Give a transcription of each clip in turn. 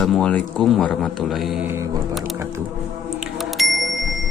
Assalamualaikum warahmatullahi wabarakatuh.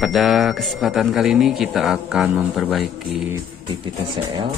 Pada kesempatan kali ini kita akan memperbaiki TV TCL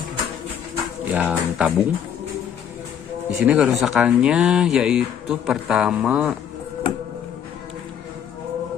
yang tabung. Di sini kerusakannya yaitu pertama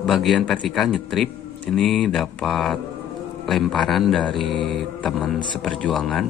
bagian vertikal nyetrip. Ini dapat lemparan dari teman seperjuangan.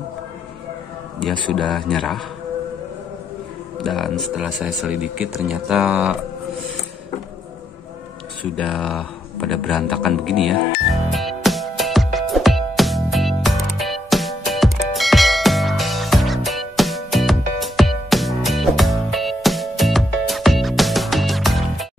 Dia sudah nyerah dan setelah saya selidiki ternyata sudah pada berantakan begini ya.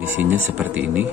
Isinya seperti ini.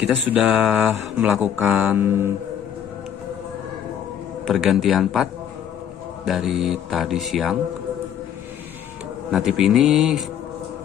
Kita sudah melakukan pergantian part dari tadi siang Nah TV ini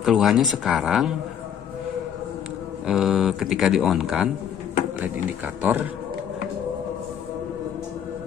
keluhannya sekarang eh, ketika di on kan LED indikator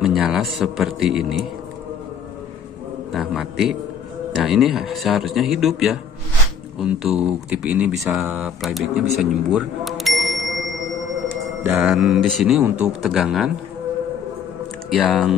menyala seperti ini. Nah mati. Nah ini seharusnya hidup ya. Untuk TV ini bisa playbacknya bisa nyembur. Dan di sini untuk tegangan yang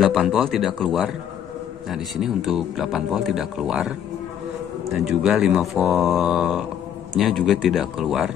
8 volt tidak keluar Nah, di sini untuk 8 volt tidak keluar dan juga 5 voltnya juga tidak keluar.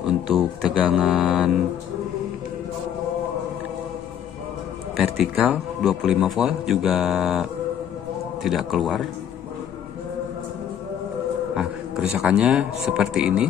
Untuk tegangan vertikal 25 volt juga tidak keluar. Nah, kerusakannya seperti ini.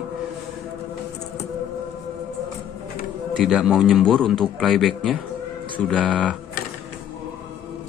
Tidak mau nyembur untuk playbacknya. Sudah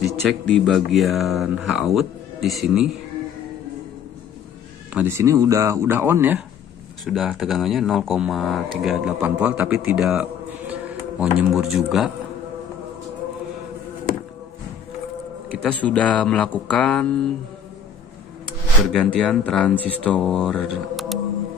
dicek di bagian out di sini. Nah di sini udah udah on ya. Sudah tegangannya 0,38 volt tapi tidak mau nyembur juga. Kita sudah melakukan pergantian transistor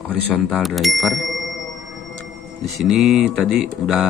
horizontal driver. Di sini tadi udah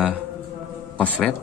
koslet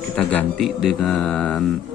kita ganti dengan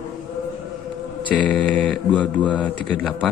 C2238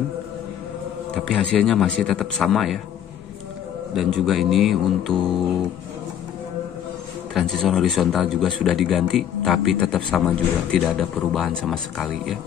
tapi hasilnya masih tetap sama ya. Dan juga ini untuk transistor horizontal juga sudah diganti tapi tetap sama juga tidak ada perubahan sama sekali ya.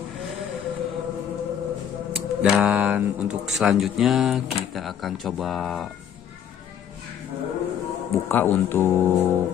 Dan untuk selanjutnya kita akan coba buka untuk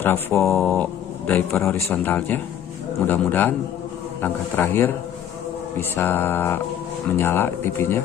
trafo driver horizontalnya. Mudah-mudahan langkah terakhir bisa menyala TV-nya.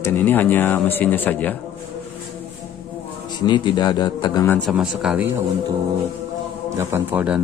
Dan ini hanya mesinnya saja. Sini tidak ada tegangan sama sekali untuk 8 volt dan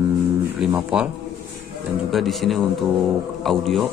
5 volt. Dan juga di sini untuk audio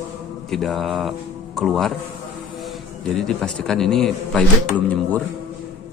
tidak keluar. Jadi dipastikan ini playback belum nyembur.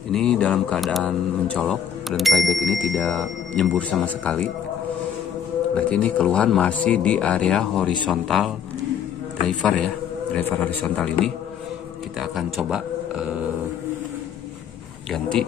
Ini dalam keadaan mencolok dan playback ini tidak nyembur sama sekali berarti ini keluhan masih di area horizontal driver ya driver horizontal ini. Kita akan coba uh, ganti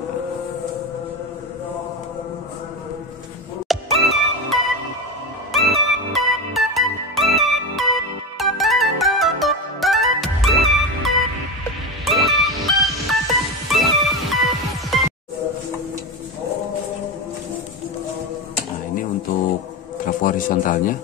horizontalnya.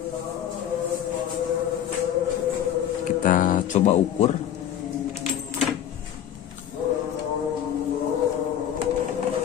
Kita coba ukur.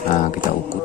Nah kita ukur.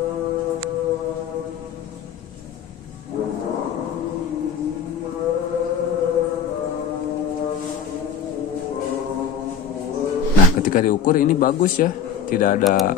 Nah ketika diukur ini bagus ya. Tidak ada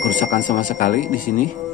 kerusakan sama sekali di sini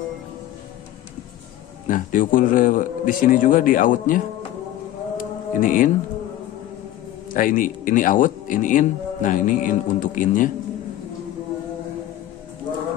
Nah, diukur di sini juga di outnya. Ini in. Eh, ini ini out, ini in. Nah, ini in untuk innya.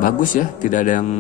Bagus ya, tidak ada yang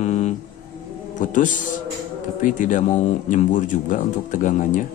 putus, tapi tidak mau nyembur juga untuk tegangannya.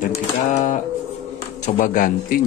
Dan kita coba ganti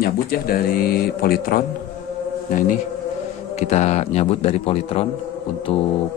nyabut ya dari Polytron. Nah, ini kita nyabut dari Polytron untuk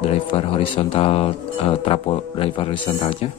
driver horizontal uh, trapo driver horizontalnya.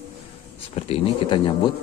Seperti ini kita nyabut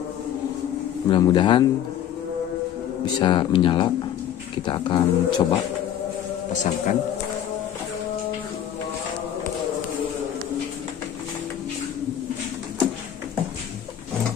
mudah-mudahan bisa menyala. Kita akan coba pasangkan.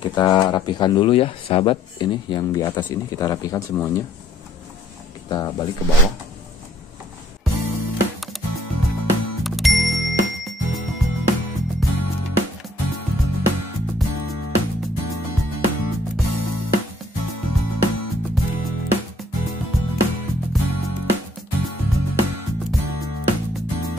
Kita rapikan dulu ya sahabat. Ini yang di atas ini kita rapikan semuanya. Kita balik ke bawah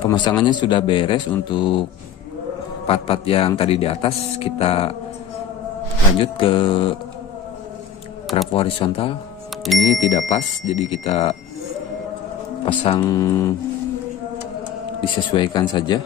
pemasangannya sudah beres untuk part-part yang tadi di atas. Kita lanjut ke trap horizontal. Ini tidak pas jadi kita pasang disesuaikan saja.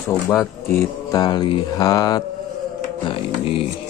Coba kita lihat. Nah ini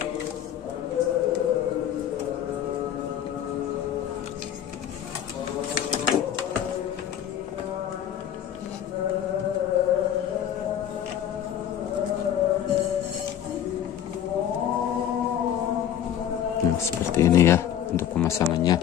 pemasangannya.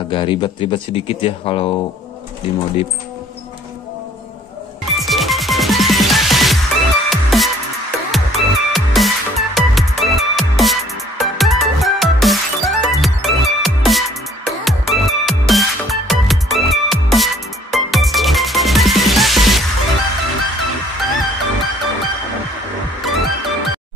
Agak ribet-ribet sedikit ya kalau dimodif.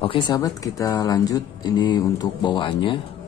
Oke sahabat kita lanjut ini untuk bawaannya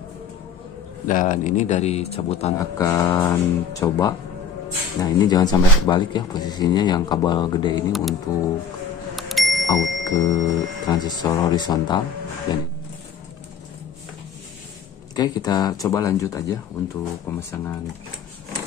dan ini dari cabutan akan coba. Nah ini jangan sampai terbalik ya posisinya yang kabel gede ini untuk out ke transistor horizontal. Dan oke kita coba lanjut aja untuk pemasangan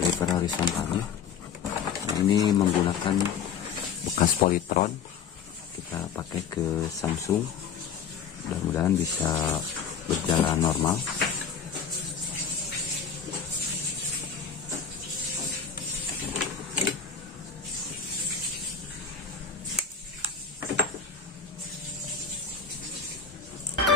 driver horizontalnya nah ini menggunakan bekas polytron kita pakai ke Samsung. Mudah-mudahan bisa berjalan normal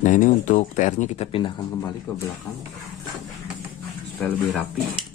Nah ini untuk TR-nya kita pindahkan kembali ke belakang supaya lebih rapi.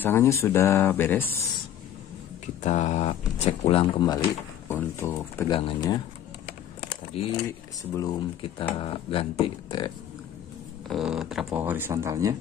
Pemasangannya sudah beres. Kita cek ulang kembali untuk tegangannya. Tadi sebelum kita ganti te, eh, trapo horizontalnya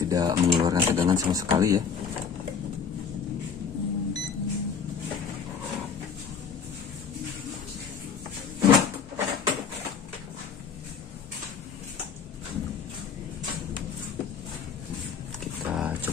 tidak mengeluarkan tegangan sama sekali ya.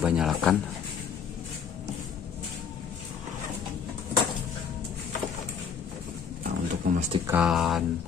coba nyalakan nah, untuk memastikan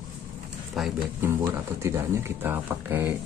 playback nyembur atau tidaknya kita pakai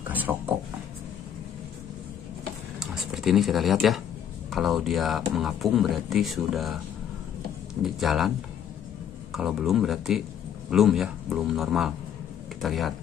bekas rokok. Nah, seperti ini kita lihat ya. Kalau dia mengapung berarti sudah jalan. Kalau belum berarti belum ya belum normal. Kita lihat.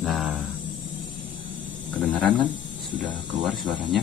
Nah kedengaran kan? Sudah keluar suaranya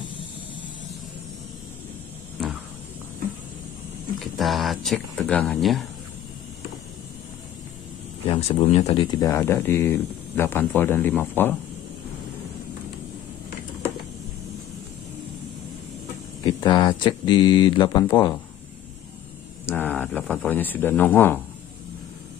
nah kita cek tegangannya. Yang sebelumnya tadi tidak ada di 8 volt dan 5 volt. Kita cek di 8 volt. Nah 8 voltnya sudah nongol.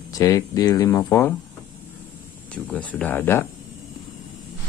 Cek di 5 volt juga sudah ada.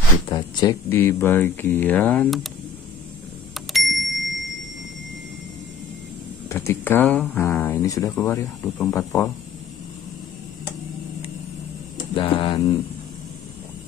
Kita cek di bagian vertikal. Nah ini sudah keluar ya 24 volt. Dan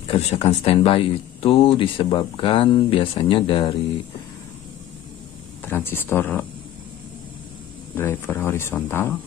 kerusakan standby itu disebabkan biasanya dari transistor driver horizontal.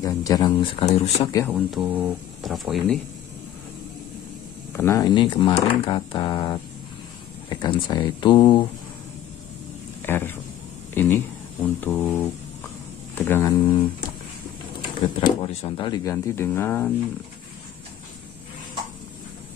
Dan jarang sekali rusak ya untuk trafo ini. Karena ini kemarin kata rekan saya itu R ini untuk tegangan ke trafo horizontal diganti dengan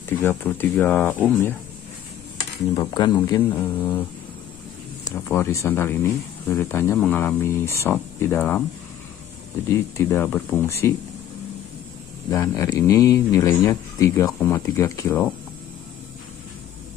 33 ohm ya. Menyebabkan mungkin eh, trafo horizontal ini lilitannya mengalami short di dalam jadi tidak berfungsi. Dan R ini nilainya 3,3 kilo.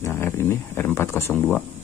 Nah R ini R402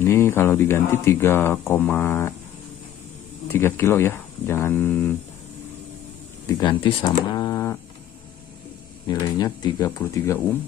ini kalau diganti 3,3 kilo ya. Jangan diganti sama nilainya 33 ohm.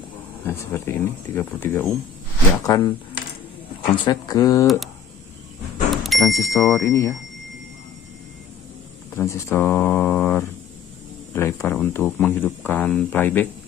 Nah seperti ini 33 ohm. Dia akan konslet ke transistor ini ya. Transistor driver untuk menghidupkan playback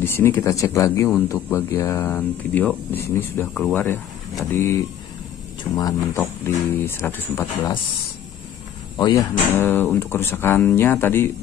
di sini kita cek lagi untuk bagian video. Di sini sudah keluar ya. Tadi cuman mentok di 114 oh ya e, untuk kerusakannya tadi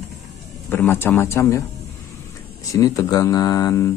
bermacam-macam ya. Di sini tegangan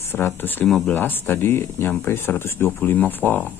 115 tadi nyampe 125 volt.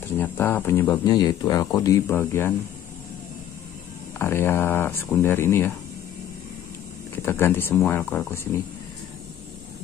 Ternyata penyebabnya yaitu elko di bagian area sekunder ini ya kita ganti semua elko-elko sini.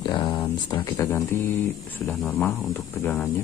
Dan setelah kita ganti sudah normal untuk tegangannya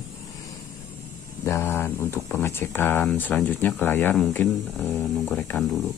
dan untuk pengecekan selanjutnya ke layar mungkin e, nunggu rekan dulu.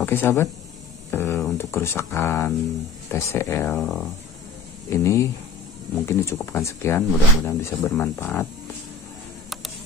Oke sahabat. E, untuk kerusakan TCL ini mungkin dicukupkan sekian. Mudah-mudahan bisa bermanfaat.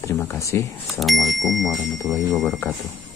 Terima kasih. Assalamualaikum warahmatullahi wabarakatuh